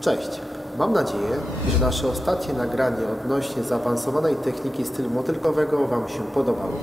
Cześć! Mam nadzieję, że nasze ostatnie nagranie odnośnie zaawansowanej techniki stylu motylkowego Wam się podobało.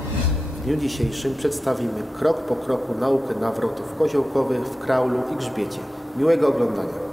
W dniu dzisiejszym przedstawimy krok po kroku naukę nawrotów koziołkowych w kraulu i grzbiecie. Miłego oglądania!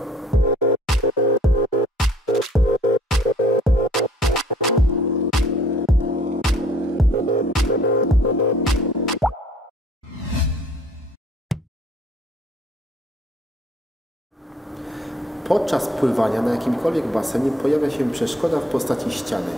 Podczas pływania na jakimkolwiek basenie pojawia się przeszkoda w postaci ściany.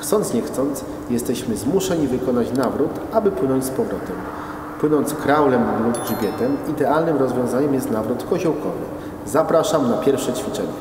Chcąc nie chcąc, jesteśmy zmuszeni wykonać nawrót, aby płynąć z powrotem. Płynąc kraulem lub grzbietem, idealnym rozwiązaniem jest nawrót koziołkowy. Zapraszam na pierwsze ćwiczenie.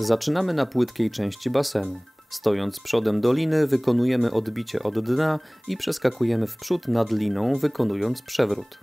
Zaczynamy na płytkiej części basenu. Stojąc przodem do liny, wykonujemy odbicie od dna i przeskakujemy w przód nad liną, wykonując przewrót.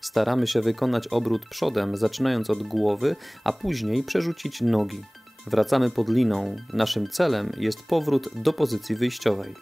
Staramy się wykonać obrót przodem, zaczynając od głowy, a później przerzucić nogi. Wracamy pod liną. Naszym celem jest powrót do pozycji wyjściowej.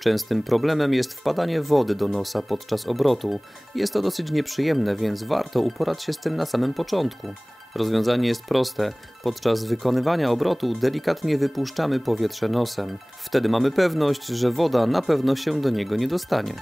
Częstym problemem jest wpadanie wody do nosa podczas obrotu. Jest to dosyć nieprzyjemne, więc warto uporać się z tym na samym początku. Rozwiązanie jest proste. Podczas wykonywania obrotu delikatnie wypuszczamy powietrze nosem. Wtedy mamy pewność, że woda na pewno się do niego nie dostanie.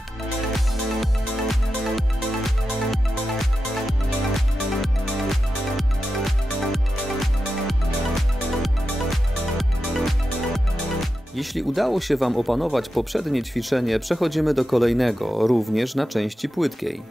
Jeśli udało się Wam opanować poprzednie ćwiczenie, przechodzimy do kolejnego, również na części płytkiej.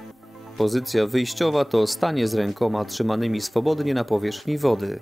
Pozycja wyjściowa to stanie z rękoma trzymanymi swobodnie na powierzchni wody.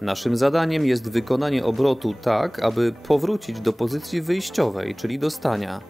Naszym zadaniem jest wykonanie obrotu tak, aby powrócić do pozycji wyjściowej, czyli do stania.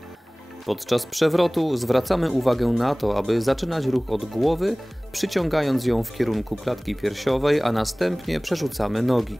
Podczas przewrotu zwracamy uwagę na to, aby zaczynać ruch od głowy, przyciągając ją w kierunku klatki piersiowej, a następnie przerzucamy nogi.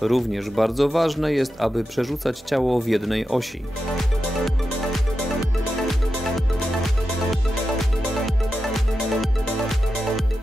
Również bardzo ważne jest, aby przerzucać ciało w jednej osi.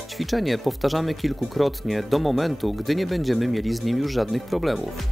Ćwiczenie powtarzamy kilkukrotnie do momentu, gdy nie będziemy mieli z nim już żadnych problemów.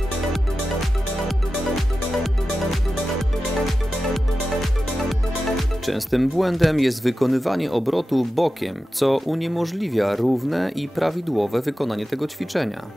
Częstym błędem jest wykonywanie obrotu bokiem, co uniemożliwia równe i prawidłowe wykonanie tego ćwiczenia.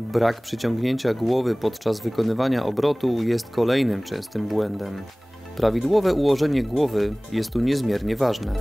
Brak przyciągnięcia głowy podczas wykonywania obrotu jest kolejnym częstym błędem. Prawidłowe ułożenie głowy jest tu niezmiernie ważne.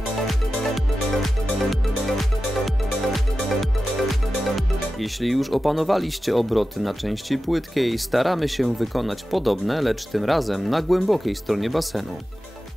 Jeśli już opanowaliście obroty na części płytkiej, staramy się wykonać podobne, lecz tym razem na głębokiej stronie basenu.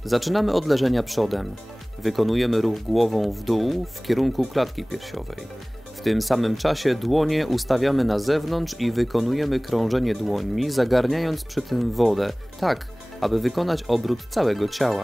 Zaczynamy od leżenia przodem. Wykonujemy ruch głową w dół w kierunku klatki piersiowej. W tym samym czasie dłonie ustawiamy na zewnątrz i wykonujemy krążenie dłońmi, zagarniając przy tym wodę, tak aby wykonać obrót całego ciała.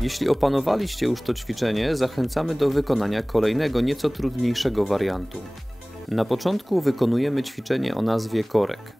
Jeśli opanowaliście już to ćwiczenie, zachęcamy do wykonania kolejnego, nieco trudniejszego wariantu. Na początku wykonujemy ćwiczenie o nazwie korek.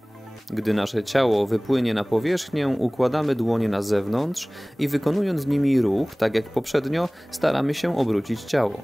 Gdy nasze ciało wypłynie na powierzchnię, układamy dłonie na zewnątrz i wykonując nimi ruch, tak jak poprzednio, staramy się obrócić ciało.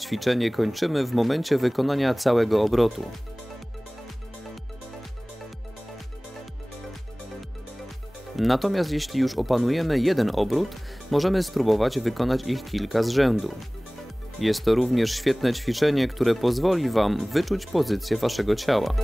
Ćwiczenie kończymy w momencie wykonania całego obrotu. Natomiast jeśli już opanujemy jeden obrót, możemy spróbować wykonać ich kilka z rzędu. Jest to również świetne ćwiczenie, które pozwoli Wam wyczuć pozycję Waszego ciała.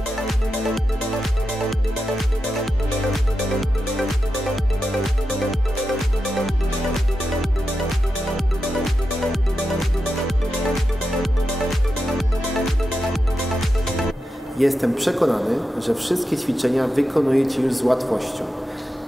Jestem przekonany, że wszystkie ćwiczenia wykonujecie już z łatwością.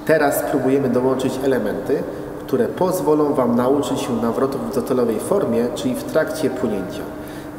Teraz spróbujemy dołączyć elementy, które pozwolą Wam nauczyć się nawrotów w docelowej formie, czyli w trakcie płynięcia.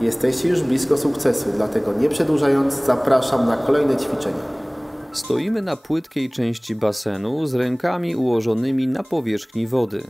Jesteście już blisko sukcesu, dlatego nie przedłużając, zapraszam na kolejne ćwiczenia. Stoimy na płytkiej części basenu z rękami ułożonymi na powierzchni wody.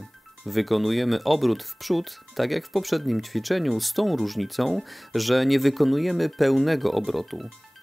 Wykonujemy obrót w przód, tak jak w poprzednim ćwiczeniu, z tą różnicą, że nie wykonujemy pełnego obrotu.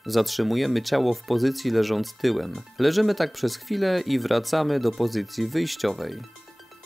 Zatrzymujemy ciało w pozycji leżąc tyłem. Leżymy tak przez chwilę i wracamy do pozycji wyjściowej.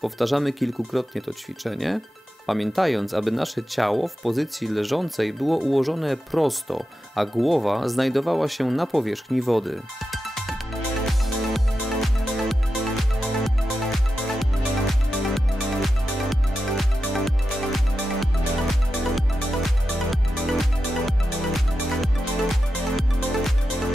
Powtarzamy kilkukrotnie to ćwiczenie. pamiętając, aby nasze ciało w pozycji leżącej było ułożone prosto, a głowa znajdowała się na powierzchni wody.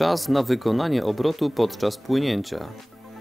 Czas na wykonanie obrotu podczas płynięcia.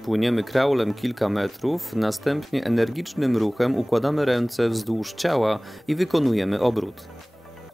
Płyniemy kraulem kilka metrów, następnie energicznym ruchem układamy ręce wzdłuż ciała i wykonujemy obrót.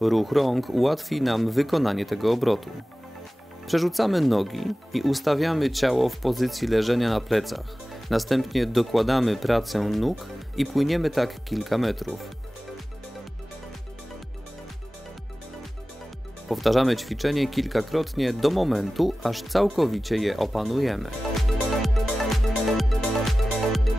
Ruch rąk ułatwi nam wykonanie tego obrotu. Przerzucamy nogi i ustawiamy ciało w pozycji leżenia na plecach. Następnie dokładamy pracę nóg i płyniemy tak kilka metrów. Powtarzamy ćwiczenie kilkakrotnie do momentu, aż całkowicie je opanujemy.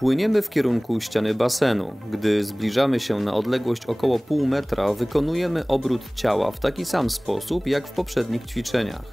Płyniemy w kierunku ściany basenu. Gdy zbliżamy się na odległość około pół metra, wykonujemy obrót ciała w taki sam sposób jak w poprzednich ćwiczeniach.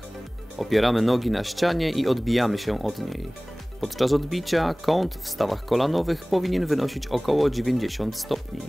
Opieramy nogi na ścianie i odbijamy się od niej. Podczas odbicia kąt w stawach kolanowych powinien wynosić około 90 stopni.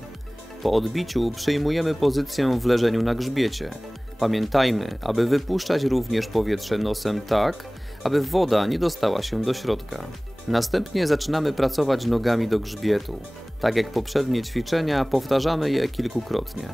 Po odbiciu przyjmujemy pozycję w leżeniu na grzbiecie. Pamiętajmy, aby wypuszczać również powietrze nosem tak, aby woda nie dostała się do środka. Następnie zaczynamy pracować nogami do grzbietu. Tak jak poprzednie ćwiczenia, powtarzamy je kilkukrotnie.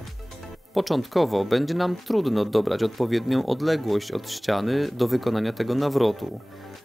Początkowo będzie nam trudno dobrać odpowiednią odległość od ściany do wykonania tego nawrotu.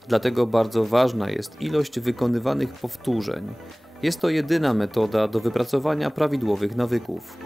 Dlatego bardzo ważna jest ilość wykonywanych powtórzeń. Jest to jedyna metoda do wypracowania prawidłowych nawyków.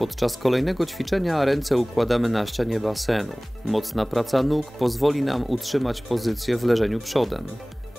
Podczas kolejnego ćwiczenia ręce układamy na ścianie basenu. Mocna praca nóg pozwoli nam utrzymać pozycję w leżeniu przodem.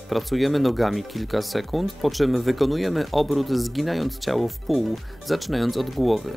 Pracujemy nogami kilka sekund, po czym wykonujemy obrót zginając ciało w pół, zaczynając od głowy.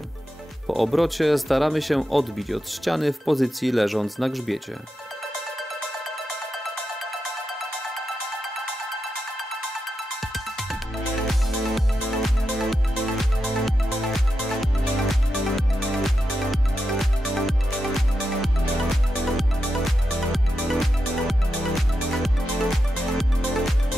Po obrocie staramy się odbić od ściany w pozycji leżąc na grzbiecie.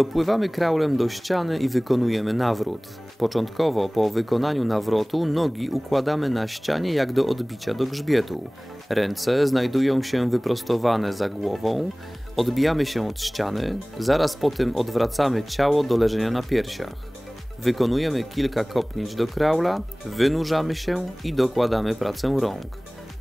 Dopływamy kraulem do ściany i wykonujemy nawrót. Początkowo po wykonaniu nawrotu nogi układamy na ścianie jak do odbicia do grzbietu. Ręce znajdują się wyprostowane za głową, odbijamy się od ściany, zaraz po tym odwracamy ciało do leżenia na piersiach. Wykonujemy kilka kopnięć do kraula, wynurzamy się i dokładamy pracę rąk.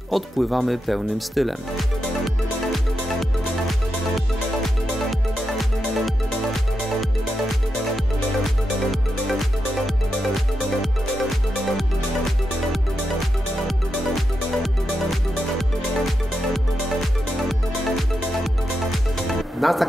Odpływamy pełnym stylem.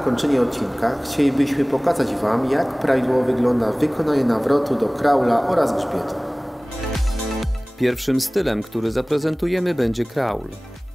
Zakończenie odcinka chcielibyśmy pokazać Wam, jak prawidłowo wygląda wykonanie nawrotu do kraula oraz grzbietu. Pierwszym stylem, który zaprezentujemy będzie kraul.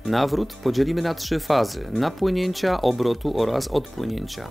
Nawrót podzielimy na trzy fazy: napłynięcia, obrotu oraz odpłynięcia.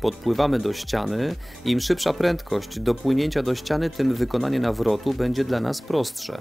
Podpływamy do ściany. Im szybsza prędkość dopłynięcia do ściany, tym wykonanie nawrotu będzie dla nas prostsze.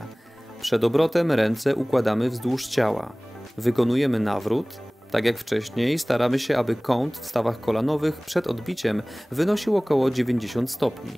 Przed obrotem ręce układamy wzdłuż ciała. Wykonujemy nawrót. Tak jak wcześniej, staramy się, aby kąt w stawach kolanowych przed odbiciem wynosił około 90 stopni.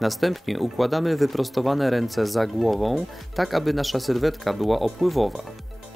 Następnie układamy wyprostowane ręce za głową, tak aby nasza sylwetka była opływowa.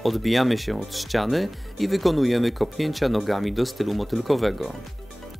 Odbijamy się od ściany i wykonujemy kopnięcia nogami do stylu motylkowego.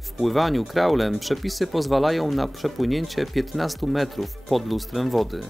W pływaniu kraulem przepisy pozwalają na przepłynięcie 15 metrów pod lustrem wody.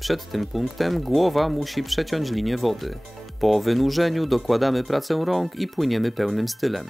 Przed tym punktem głowa musi przeciąć linię wody. Po wynurzeniu dokładamy pracę rąk i płyniemy pełnym stylem.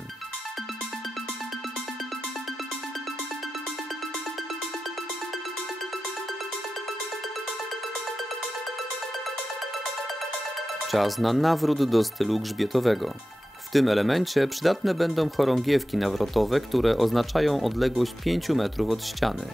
Czas na nawrót do stylu grzbietowego. W tym elemencie przydatne będą chorągiewki nawrotowe, które oznaczają odległość 5 metrów od ściany.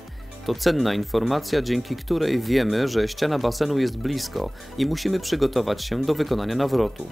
To cenna informacja, dzięki której wiemy, że ściana basenu jest blisko i musimy przygotować się do wykonania nawrotu.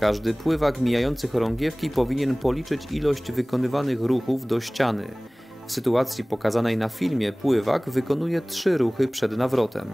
Każdy pływak mijający chorągiewki powinien policzyć ilość wykonywanych ruchów do ściany. W sytuacji pokazanej na filmie pływak wykonuje trzy ruchy przed nawrotem.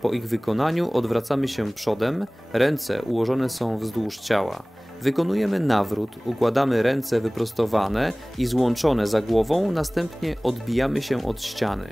Po ich wykonaniu odwracamy się przodem, ręce ułożone są wzdłuż ciała. Wykonujemy nawrót, układamy ręce wyprostowane i złączone za głową, następnie odbijamy się od ściany.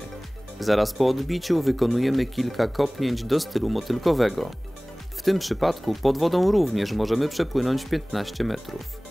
Zaraz po odbiciu wykonujemy kilka kopnięć do stylu motylkowego. W tym przypadku pod wodą również możemy przepłynąć 15 metrów.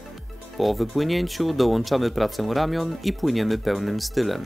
Po wypłynięciu dołączamy pracę ramion i płyniemy pełnym stylem.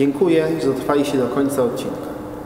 Dziękuję, że dotrwaliście do końca odcinka.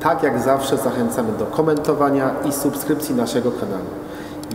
Tak jak zawsze zachęcamy do komentowania i subskrypcji naszego kanału.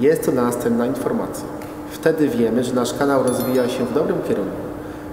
Jest to dla nas cenna informacja. Wtedy wiemy, że nasz kanał rozwija się w dobrym kierunku.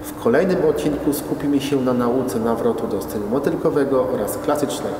W kolejnym odcinku skupimy się na nauce nawrotu do stylu motylkowego oraz klasycznego.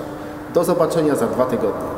Do zobaczenia za dwa tygodnie.